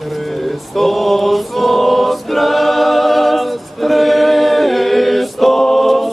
Христос воскрес! Христос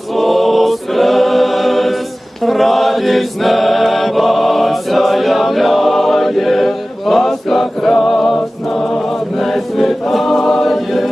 воскрес! Радість неба сяявляє, Пасха красна не світає,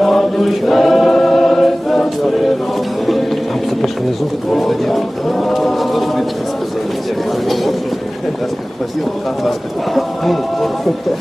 радуйтеся, Запиш внизу. Христос воскрес,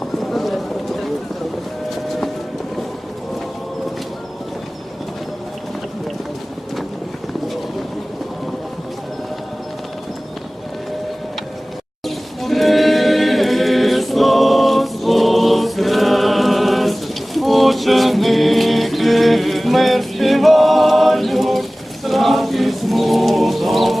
ученики мир співають, страх і смуток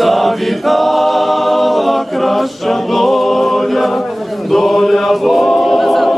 Завітала краща доля, доля Божа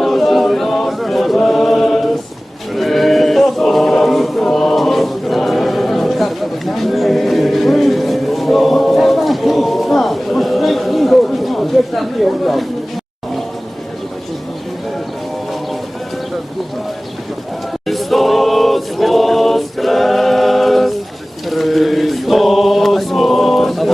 на небес. Христос Христос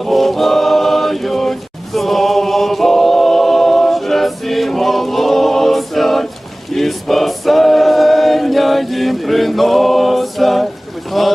Бувають, Слово Боже всім і спасення їм приносять,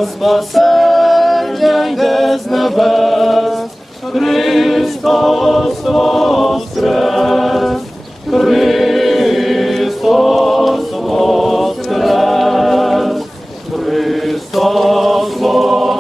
спасення йде з небес. Христос воскрес! Христос воскрес! Христос воскрес!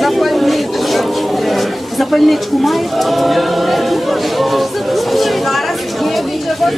Запальничку. Запальничку маєте? Зараз є відео.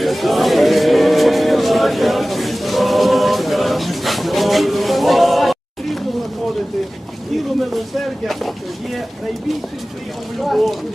діло милосердя є найбільшим плідом любові.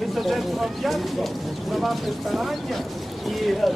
Ми за вам вдячні за ваше старання і е,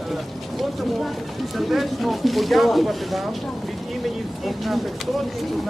хочемо сердечно подякувати вам від імені всіх наших сотників.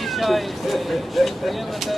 Dzisiaj dajemy te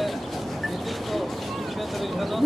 nie tylko święto Wielkanocy,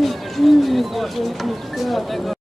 ale święto jedności. Dlatego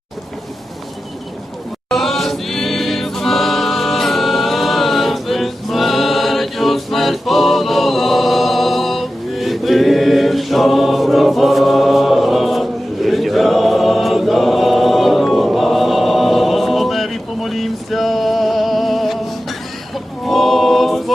смерть подолав, і ти, що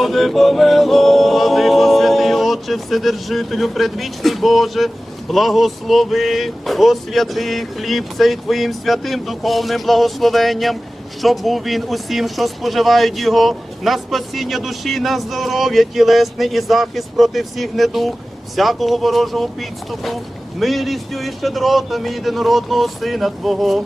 Господи, помилуй. Святий Отче, Вседержителю, предвічний Боже, благослови, освяти хліб цей Твоїм святим духовним благословенням, щоб був він усім, що споживають його, на спасіння душі, на здоров'я тілесне і захист проти всіх недуг, всякого ворожого підступу, милістю і щедротами єдинородного Сина Твого,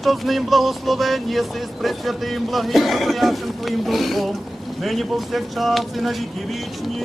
що з ним благословен єси з пресвятим, благим, стоячим Твоїм Духом, нині повсякчас і на віки вічні.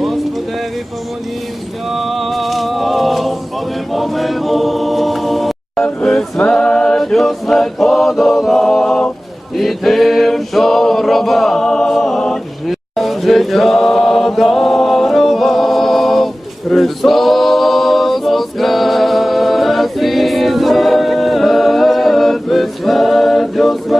Господеві помолімся. Господи, помилуй. Ви смертю смерть подолав, і тим, що в гробах життя дарував. Христос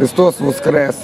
Христос Воскрес!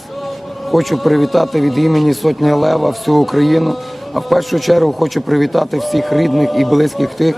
Хочу привітати від імені Сотні Лева всю Україну, А в першу чергу хочу привітати всіх рідних і близьких тих,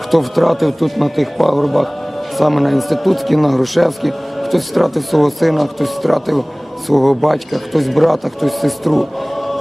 хто втратив тут на тих пагорбах, саме на інститутській, на Грушевській, хтось втратив свого сина, хтось втратив свого батька, хтось брата, хтось сестру.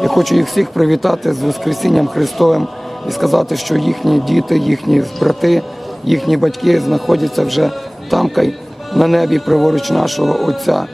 Я хочу їх всіх привітати з Воскресінням Христовим і сказати, що їхні діти, їхні брати, їхні батьки знаходяться вже там, на небі праворуч нашого Отця.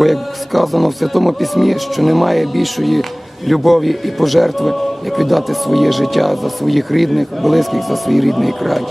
Бо як сказано в Святому Письмі, що немає більшої любові і пожертви, як віддати своє життя за своїх рідних, близьких, за свій рідний край.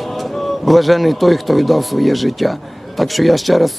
Блажений той, хто віддав своє життя. Так що я ще раз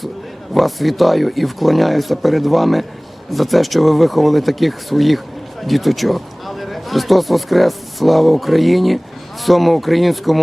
вас вітаю і вклоняюся перед вами за те, що ви виховали таких своїх діточок. Христос Воскрес! Слава Україні! Всьому українському